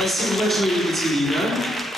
Voici Wojciech Vitilina.